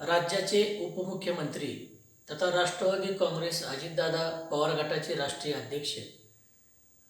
राज्याचे उपमुख्यमंत्री तथा राष्ट्रवादी काँग्रेस अजितदादा पवार गटाचे राष्ट्रीय अध्यक्ष.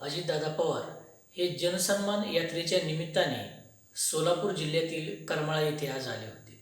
अजितदादा पवार हे जनसन्मान यात्रेच्या निमित्ताने सोलापूर जिल्ह्यातील करमाळा येथे आज आले होते.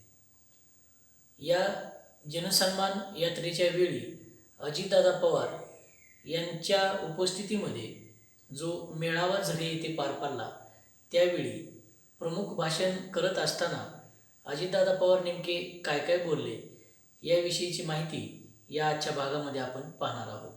या जनसन्मान यात्रेच्या वेळी अजितदादा पवार यांच्या उपस्थितीमध्ये जो मेळावा झरे येथे पार पडला त्यावेळी प्रमुख भाषण करत असताना अजितदादा पवार नेमके काय काय बोलले याविषयीची माहिती या आजच्या भागामध्ये आपण पाहणार आहोत.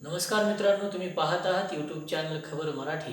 नमस्कार मित्रांनो तुम्ही पाहत आहात यूट्यूब चॅनल खबर मराठी.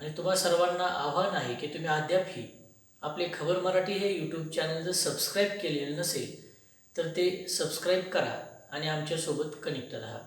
आणि तुम्हा सर्वांना आव्हान आहे की तुम्ही अद्यापही आपले खबर मराठी हे यूट्यूब चॅनल जर सबस्क्राईब केलेलं नसेल तर ते सबस्क्राईब करा आणि आमच्यासोबत कनेक्ट राहा.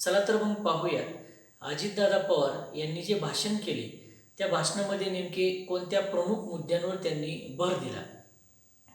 चला तर मग पाहूया. अजितदादा पवार यांनी जे भाषण केले त्या भाषणामध्ये नेमके कोणत्या प्रमुख मुद्द्यांवर त्यांनी भर दिला?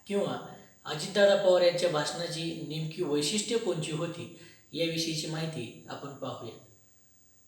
किंवा अजितदादा पवार यांच्या भाषणाची नेमकी वैशिष्ट्य कोणची होती याविषयीची माहिती आपण पाहूया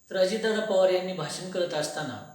तर अजितदादा पवार यांनी भाषण करत असताना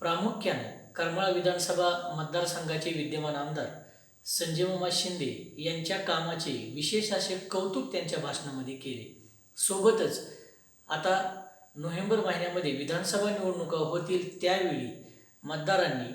प्रामुख्याने करमाळा विधानसभा मतदारसंघाचे विद्यमान आमदार संजय मामा शिंदे यांच्या कामाचे विशेष असे कौतुक त्यांच्या भाषणामध्ये केले. सोबतच आता नोव्हेंबर महिन्यामध्ये विधानसभा निवडणुका होतील त्यावेळी मतदारांनी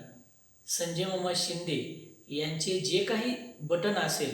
संजय मामा शिंदे यांचे जे काही बटन असेल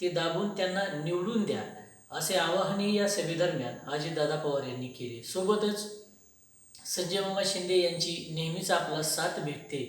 ते दाबून त्यांना निवडून द्या असे आवाहनही या सभेदरम्यान अजितदादा पवार यांनी केले. सोबतच संजय मामा शिंदे यांची नेहमीच आपला साथ भेटते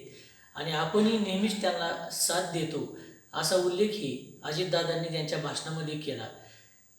आणि आपणही नेहमीच त्यांना साथ देतो असा उल्लेखही अजितदादांनी त्यांच्या भाषणामध्ये केला.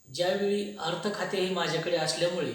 ज्यावेळी अर्थ खाते हे माझ्याकडे असल्यामुळे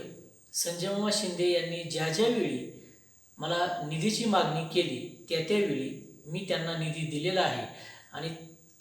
संजय शिंदे यांनी ज्या ज्यावेळी मला निधीची मागणी केली त्या त्यावेळी मी त्यांना निधी दिलेला आहे. आणि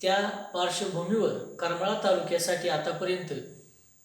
त्या पार्श्वभूमीवर करमाळा तालुक्यासाठी आतापर्यंत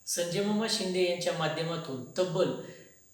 संजय मामा शिंदे यांच्या माध्यमातून तब्बल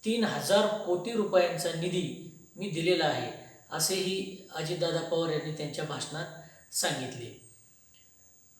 तीन हजार कोटी रुपयांचा निधी मी दिलेला आहे असेही अजितदादा पवार यांनी त्यांच्या भाषणात सांगितले.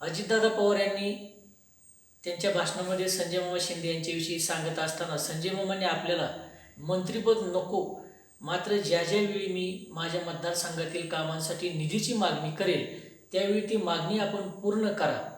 अजितदादा पवार यांनी त्यांच्या भाषणामध्ये संजय मामा शिंदे यांच्याविषयी सांगत असताना संजय मामाने आपल्याला मंत्रिपद नको मात्र ज्या ज्यावेळी मी माझ्या मतदारसंघातील कामांसाठी निधीची मागणी करेल त्यावेळी ती मागणी आपण पूर्ण करा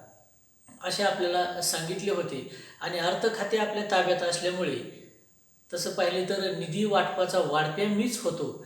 असे आपल्याला सांगितले होते. आणि अर्थ खाते आपल्या ताब्यात असल्यामुळे तसं पाहिले तर निधी वाटपाचा वाढप्या मीच होतो.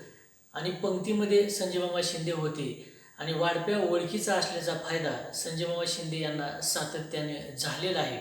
आणि पंक्तीमध्ये संजय शिंदे होते. आणि वाढप्या ओळखीचा असल्याचा फायदा संजय शिंदे यांना सातत्याने झालेला आहे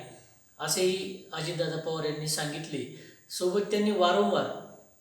असेही अजितदादा पवार यांनी सांगितले. सोबत त्यांनी वारंवार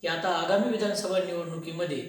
की आता आगामी विधानसभा निवडणुकीमध्ये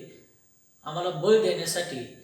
आम्हाला बळ देण्यासाठी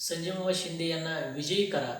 संजय शिंदे यांना विजयी करा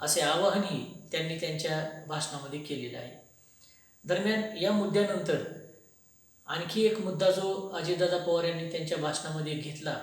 असे आवाहनही त्यांनी त्यांच्या भाषणामध्ये केलेलं आहे. दरम्यान या मुद्द्यानंतर आणखी एक मुद्दा जो अजितदादा पवार यांनी त्यांच्या भाषणामध्ये घेतला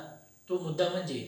तो मुद्दा म्हणजे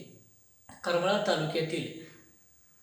करमाळा तालुक्यातील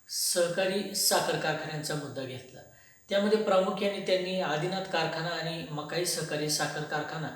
सहकारी साखर कारखान्यांचा मुद्दा घेतला. त्यामध्ये प्रामुख्याने त्यांनी आदिनाथ कारखाना आणि मकाई सहकारी साखर कारखाना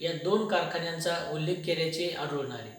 या दोन कारखान्यांचा उल्लेख केल्याचे आढळून आले.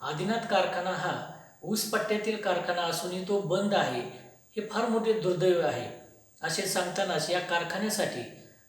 आदिनाथ कारखाना हा ऊसपट्ट्यातील कारखाना असूनही तो बंद आहे. हे फार मोठे दुर्दैव आहे. असे सांगतानाच या कारखान्यासाठी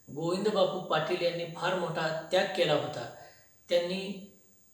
गोविंद बापू पाटील यांनी फार मोठा त्याग केला होता. त्यांनी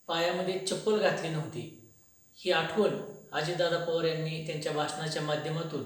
पायामध्ये चप्पल घातली नव्हती. ही आठवण अजितदादा पवार यांनी त्यांच्या भाषणाच्या माध्यमातून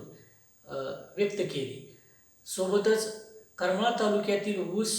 व्यक्त केली. सोबतच करमाळा तालुक्यातील ऊस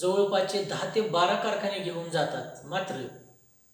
जवळपासचे दहा ते बारा कारखाने घेऊन जातात. मात्र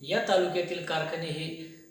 या तालुक्यातील कारखाने हे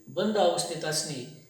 बंद अवस्थेत असणे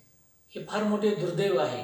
हे फार मोठे दुर्दैव आहे.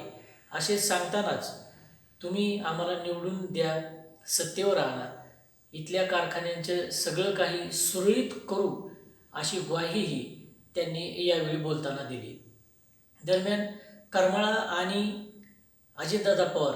असे सांगतानाच तुम्ही आम्हाला निवडून द्या सत्तेवर आणा. इथल्या कारखान्यांचं सगळं काही सुरळीत करू अशी ग्वाहीही त्यांनी यावेळी बोलताना दिली. दरम्यान करमाळा आणि अजितदादा पवार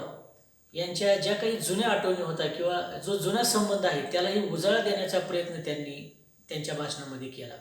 यांच्या ज्या काही जुन्या आठवणी होत्या किंवा जो जुना संबंध आहे त्यालाही उजाळा देण्याचा प्रयत्न त्यांनी त्यांच्या भाषणामध्ये केला.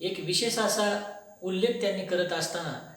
एक विशेष असा उल्लेख त्यांनी करत असताना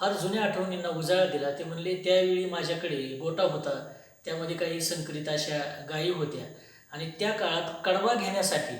फार जुन्या आठवणींना उजाळा दिला. ते म्हणले त्यावेळी माझ्याकडे गोटा होता. त्यामध्ये काही संकरित अशा गायी होत्या. आणि त्या काळात कडवा घेण्यासाठी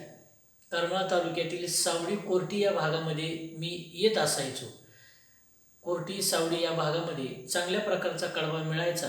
करमाळा तालुक्यातील सावडी कोर्टी या भागामध्ये मी येत असायचो. कोर्टी सावडी या भागामध्ये चांगल्या प्रकारचा कडवा मिळायचा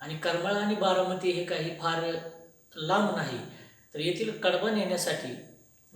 आणि करमाळा आणि बारामती हे काही फार लांब नाही. तर येथील कडवा नेण्यासाठी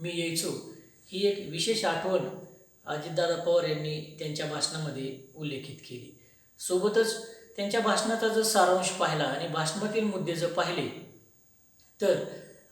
मी यायचो. ही एक विशेष आठवण अजितदादा पवार यांनी त्यांच्या भाषणामध्ये उल्लेखित केली. सोबतच त्यांच्या भाषणाचा जर सारांश पाहिला आणि भाषणातील मुद्दे जर पाहिले तर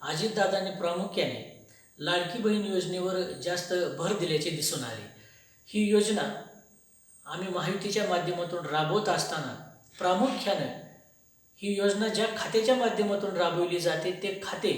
अजितदादांनी प्रामुख्याने लाडकी बहीण योजनेवर जास्त भर दिल्याचे दिसून आले. ही योजना आम्ही माहितीच्या माध्यमातून राबवत असताना प्रामुख्यानं ही योजना ज्या खात्याच्या माध्यमातून राबवली जाते ते खाते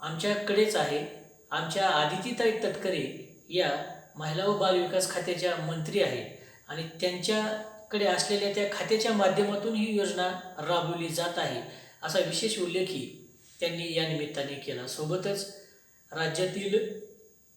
आमच्याकडेच आहे. आमच्या आदितीताई तटकरे या महिला व बालविकास खात्याच्या मंत्री आहेत आणि त्यांच्याकडे असलेल्या त्या खात्याच्या माध्यमातून ही योजना राबवली जात आहे असा विशेष उल्लेखही त्यांनी या निमित्ताने केला. सोबतच राज्यातील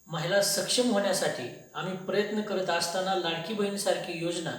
महिला सक्षम होण्यासाठी आम्ही प्रयत्न करत असताना लाडकी बहीणसारखी योजना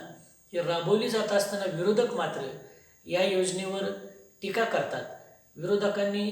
ही राबवली जात असताना विरोधक मात्र या योजनेवर टीका करतात. विरोधकांनी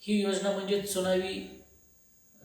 ही योजना म्हणजे चुनावी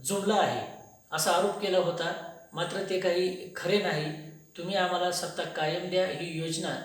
जुमला आहे. असा आरोप केला होता मात्र ते काही खरे नाही. तुम्ही आम्हाला सत्ता कायम द्या ही योजना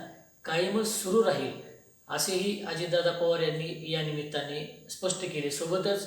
कायमच सुरू राहील असेही अजितदादा पवार यांनी या निमित्ताने स्पष्ट केले. सोबतच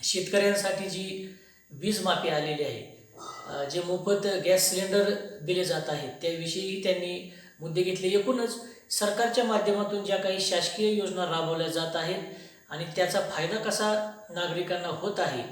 शेतकऱ्यांसाठी जी वीज माफी आलेली आहे जे मोफत गॅस सिलेंडर दिले जात आहेत त्याविषयीही त्यांनी मुद्दे घेतले. एकूणच सरकारच्या माध्यमातून ज्या काही शासकीय योजना राबवल्या जात आहेत आणि त्याचा फायदा कसा नागरिकांना होत आहे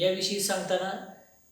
याविषयी सांगताना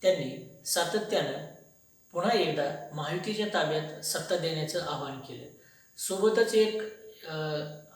त्यांनी सातत्यानं पुन्हा एकदा महायुतीच्या ताब्यात सत्ता देण्याचं आवाहन केलं. सोबतच एक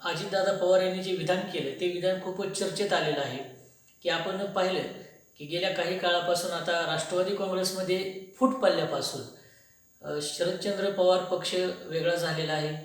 अजितदादा पवार यांनी जे विधान केलं ते विधान खूपच चर्चेत आलेलं आहे. की आपण पाहिलं की गेल्या काही काळापासून आता राष्ट्रवादी काँग्रेसमध्ये फूट पडल्यापासून शरदचंद्र पवार पक्ष वेगळा झालेला आहे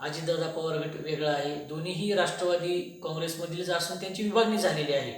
अजितदादा पवार गट वेगळा आहे दोन्हीही राष्ट्रवादी काँग्रेसमधीलच असून त्यांची विभागणी झालेली आहे.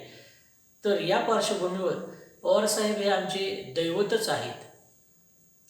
तर या पार्श्वभूमीवर पवारसाहेब हे आमचे दैवतच आहेत.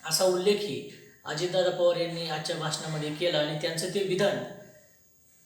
असा उल्लेखही अजितदादा पवार यांनी आजच्या भाषणामध्ये केला आणि त्यांचं ते विधान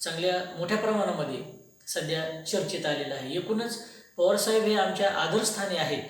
चांगल्या मोठ्या प्रमाणामध्ये सध्या चर्चेत आलेलं आहे. एकूणच पवारसाहेब हे आमच्या आदरस्थानी आहेत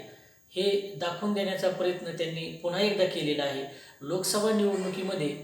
हे दाखवून देण्याचा प्रयत्न त्यांनी पुन्हा एकदा केलेला आहे. लोकसभा निवडणुकीमध्ये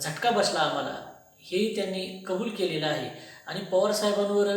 झटका बसला आम्हाला हेही त्यांनी कबूल केलेलं आहे. आणि पवारसाहेबांवर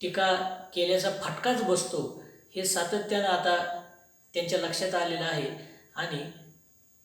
टीका केल्याचा फटकाच बसतो हे सातत्यानं आता त्यांच्या लक्षात आलेलं आहे. आणि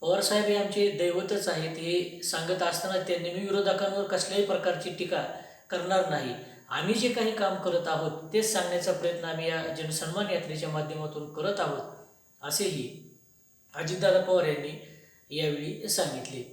पवारसाहेब हे आमचे दैवतच आहेत. हे सांगत असताना त्यांनी मी विरोधकांवर कसल्याही प्रकारची टीका करणार नाही. आम्ही जे काही काम करत आहोत तेच सांगण्याचा प्रयत्न आम्ही या जनसन्मान यात्रेच्या माध्यमातून करत आहोत असेही अजितदादा पवार यांनी यावेळी सांगितले.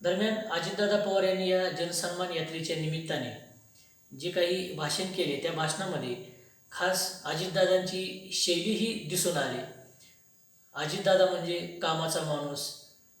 दरम्यान अजितदादा पवार यांनी या जनसन्मान यात्रेच्या निमित्ताने जे काही भाषण केले त्या भाषणामध्ये खास अजितदादांची शैलीही दिसून आली. अजितदादा म्हणजे कामाचा माणूस.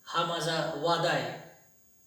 हा माझा वादा आहे.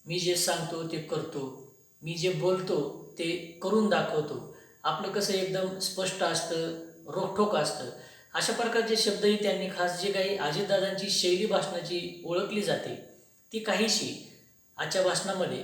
मी जे सांगतो ते करतो. मी जे बोलतो ते करून दाखवतो. आपलं कसं एकदम स्पष्ट असतं रोखठोक असतं. अशा प्रकारचे शब्दही त्यांनी खास जे काही अजितदादांची शैली भाषणाची ओळखली जाते ती काहीशी आजच्या भाषणामध्ये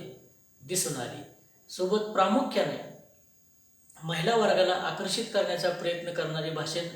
दिसून आली. सोबत प्रामुख्याने महिला वर्गाला आकर्षित करण्याचा प्रयत्न करणारे भाषण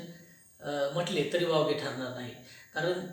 म्हटले तरी वावगे ठरणार नाही. कारण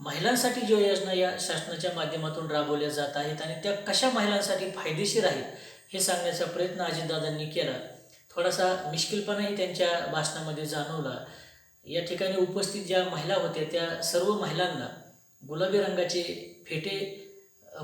महिलांसाठी ज्या योजना या शासनाच्या माध्यमातून राबवल्या जात आहेत आणि त्या कशा महिलांसाठी फायदेशीर आहेत हे सांगण्याचा प्रयत्न अजितदादांनी केला. थोडासा मिश्किलपणाही त्यांच्या भाषणामध्ये जाणवला. या ठिकाणी उपस्थित ज्या महिला होत्या त्या सर्व महिलांना गुलाबी रंगाचे फेटे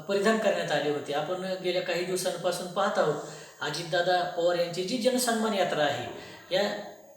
परिधान करण्यात आले होते. आपण गेल्या काही दिवसांपासून पाहत आहोत अजितदादा पवार यांची जी जनसन्मान यात्रा आहे या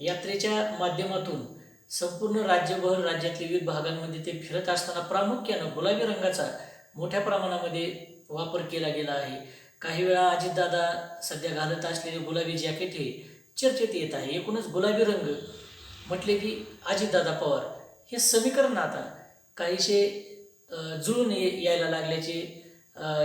यात्रेच्या माध्यमातून संपूर्ण राज्यभर राज्यातल्या विविध भागांमध्ये ते फिरत असताना प्रामुख्यानं गुलाबी रंगाचा मोठ्या प्रमाणामध्ये वापर केला गेला आहे. काही वेळा अजितदादा सध्या घालत असलेले गुलाबी जॅकेट हे चर्चेत येत आहे. एकूणच गुलाबी रंग म्हटले की अजितदादा पवार हे समीकरण आता काहीसे जुळून ये यायला लागल्याचे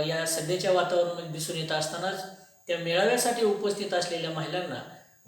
या सध्याच्या वातावरणामध्ये दिसून येत असतानाच त्या मेळाव्यासाठी उपस्थित असलेल्या महिलांना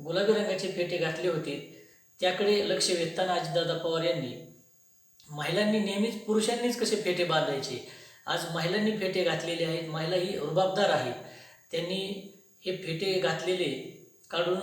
गुलाबी रंगाचे फेटे घातले होते. त्याकडे लक्ष वेधताना अजितदादा पवार यांनी महिलांनी नेहमीच पुरुषांनीच कसे फेटे बांधायचे? आज महिलांनी फेटे घातलेले आहेत. महिला ही रुबाबदार आहेत. त्यांनी हे फेटे घातलेले काढून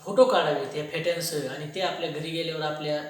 फोटो काढावेत या फेट्यांसह आणि ते आपल्या घरी गेल्यावर आपल्या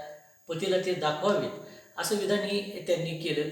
पतीला ते दाखवावेत. असं विधानही त्यांनी केलं.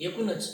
एकूणच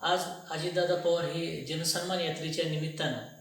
आज अजितदादा पवार हे जनसन्मान यात्रेच्या निमित्तानं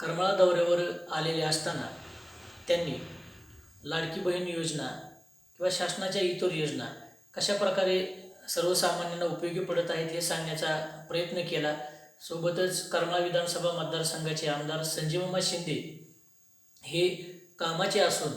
करमाळा दौऱ्यावर आलेले असताना त्यांनी लाडकी बहीण योजना किंवा शासनाच्या इतर योजना कशा प्रकारे सर्वसामान्यांना उपयोगी पडत आहेत हे सांगण्याचा प्रयत्न केला. सोबतच करमाळा विधानसभा मतदारसंघाचे आमदार संजीवमा शिंदे हे कामाचे असून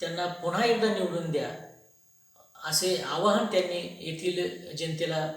त्यांना पुन्हा एकदा निवडून द्या असे आवाहन त्यांनी येथील जनतेला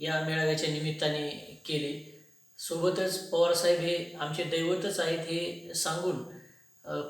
या मेळाव्याच्या निमित्ताने केले. सोबतच पवारसाहेब हे आमचे दैवतच आहेत हे सांगून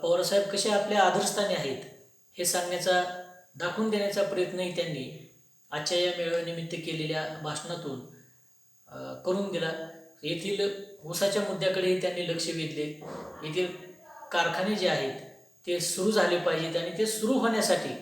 पवारसाहेब कसे आपल्या आदरस्थानी आहेत हे सांगण्याचा दाखवून देण्याचा प्रयत्नही त्यांनी आजच्या या मेळाव्यानिमित्त केलेल्या भाषणातून करून दिला. येथील ऊसाच्या मुद्द्याकडेही त्यांनी लक्ष वेधले. येथील कारखाने जे आहेत ते सुरू झाले पाहिजेत आणि ते सुरू होण्यासाठी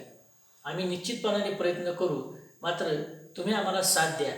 आम्ही निश्चितपणाने प्रयत्न करू. मात्र तुम्ही आम्हाला साथ द्या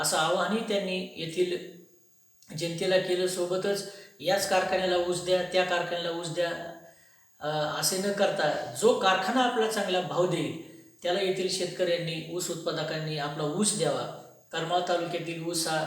असं आवाहनही त्यांनी येथील जनतेला केलं सोबतच याच कारखान्याला ऊस द्या त्या कारखान्याला ऊस द्या असे न करता जो कारखाना आपला चांगला भाव देईल त्याला येथील शेतकऱ्यांनी ऊस उत्पादकांनी आपला ऊस द्यावा. करमाळ तालुक्यातील ऊस हा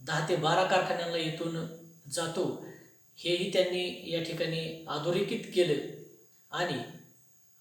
दहा ते बारा कारखान्यांना येथून जातो. हेही त्यांनी या ठिकाणी अधोरेखित केलं. आणि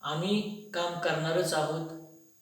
आम्ही काम करणारच आहोत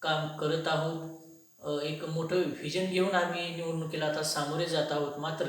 काम करत आहोत. एक मोठं व्हिजन घेऊन आम्ही निवडणुकीला आता सामोरे जात आहोत मात्र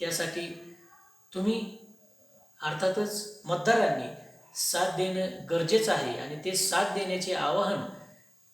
त्यासाठी तुम्ही अर्थातच मतदारांनी साथ देणं गरजेचं आहे आणि ते साथ देण्याचे आवाहन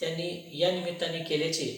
त्यांनी या निमित्ताने केल्याचे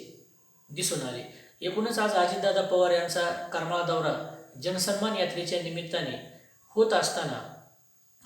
दिसून आले. एकूणच आज अजितदादा पवार यांचा करमाळा दौरा जनसन्मान यात्रेच्या निमित्ताने होत असताना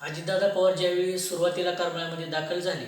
अजितदादा पवार ज्यावेळी सुरुवातीला करमाळ्यामध्ये दाखल झाले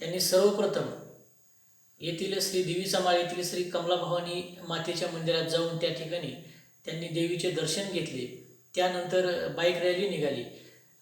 त्यांनी सर्वप्रथम येथील श्री देवीचा माळ येथील श्री कमला भवानी मातेच्या मंदिरात जाऊन त्या ठिकाणी त्यांनी देवीचे दर्शन घेतले. त्यानंतर बाईक रॅली निघाली.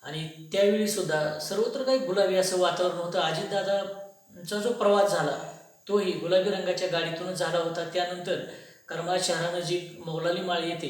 आणि त्यावेळी सुद्धा सर्वत्र काही गुलाबी असं वातावरण होतं. अजितदादाचा जो प्रवास झाला तोही गुलाबी रंगाच्या गाडीतूनच झाला होता. त्यानंतर करमाळ जी मौलाली माळ येते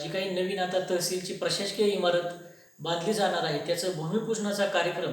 जी काही नवीन आता तहसीलची प्रशासकीय इमारत बांधली जाणार आहे त्याचं भूमिपूजनाचा कार्यक्रम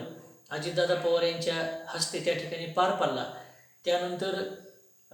अजितदादा पवार यांच्या हस्ते त्या ठिकाणी पार पडला. त्यानंतर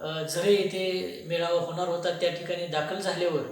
झरे येथे मेळावा होणार होता. त्या ठिकाणी दाखल झाल्यावर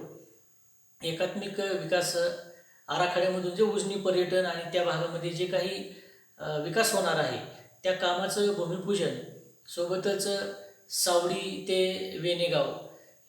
एकात्मिक विकास आराखड्यामधून जे उजनी पर्यटन आणि त्या भागामध्ये जे काही विकास होणार आहे त्या कामाचं भूमिपूजन सोबतच सावडी ते वेणेगाव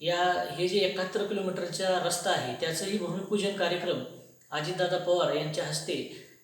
या हे जे एकाहत्तर किलोमीटरचा रस्ता आहे त्याचंही भूमिपूजन कार्यक्रम अजितदादा पवार यांच्या हस्ते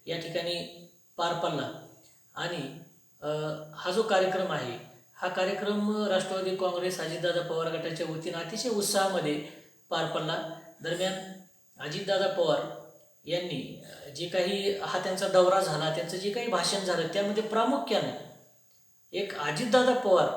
या ठिकाणी पार पडला. आणि हा जो कार्यक्रम आहे हा कार्यक्रम राष्ट्रवादी काँग्रेस अजितदादा पवार गटाच्या वतीनं अतिशय उत्साहामध्ये पार पडला. दरम्यान अजितदादा पवार यांनी जे काही हा त्यांचा दौरा झाला त्यांचं जे काही भाषण झालं त्यामध्ये प्रामुख्यानं एक अजितदादा पवार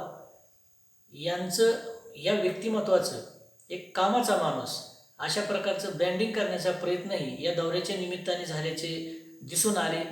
यांचं या व्यक्तिमत्वाचं एक कामाचा माणूस अशा प्रकारचं ब्रँडिंग करण्याचा प्रयत्नही या दौऱ्याच्या निमित्ताने झाल्याचे दिसून आले.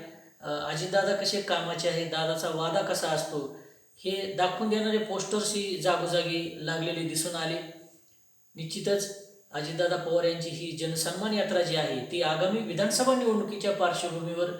अजितदादा कसे कामाचे आहे दादाचा वादा कसा असतो हे दाखवून देणारे पोस्टर्सही जागोजागी लागलेले दिसून आले. निश्चितच अजितदादा पवार यांची ही जनसन्मान यात्रा जी आहे ती आगामी विधानसभा निवडणुकीच्या पार्श्वभूमीवर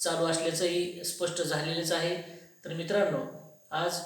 चालू असल्याचंही स्पष्ट झालेलंच आहे. तर मित्रांनो आज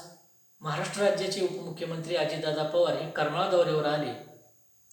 महाराष्ट्र राज्याचे उपमुख्यमंत्री अजितदादा पवार हे करमाळा दौऱ्यावर आले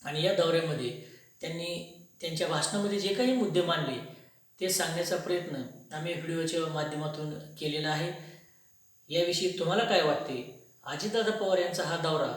आणि या दौऱ्यामध्ये त्यांनी त्यांच्या भाषणामध्ये जे काही मुद्दे मांडले ते सांगण्याचा प्रयत्न आम्ही व्हिडिओच्या माध्यमातून केलेला आहे. याविषयी तुम्हाला काय वाटते? अजितदादा पवार यांचा हा दौरा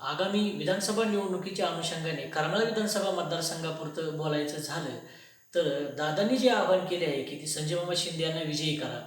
आगामी विधानसभा निवडणुकीच्या अनुषंगाने करमाळा विधानसभा मतदारसंघापुरतं बोलायचं झालं तर दादांनी जे आवाहन केले आहे की ती संजय शिंदे यांना विजयी करा.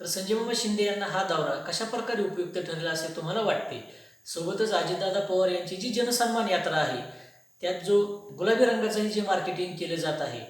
तर संजय शिंदे यांना हा दौरा कशा प्रकारे उपयुक्त ठरला असे तुम्हाला वाटते? सोबतच अजितदादा पवार यांची जी जनसन्मान यात्रा आहे त्यात जो गुलाबी रंगाचंही जे मार्केटिंग केलं जात आहे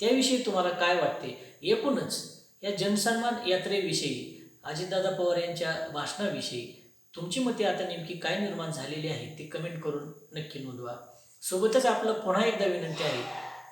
त्याविषयी तुम्हाला काय वाटते? एकूणच या जनसन्मान यात्रेविषयी अजितदादा पवार यांच्या भाषणाविषयी तुमची मते आता नेमकी काय निर्माण झालेली आहे ते कमेंट करून नक्की नोंदवा. सोबतच आपलं पुन्हा एकदा विनंती आहे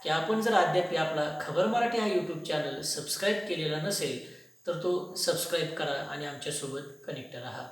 की आपण जर अद्याप आपला खबर मराठी हा यूट्यूब चॅनल सबस्क्राईब केलेला नसेल तर तो सबस्क्राईब करा आणि आमच्यासोबत कनेक्ट राहा.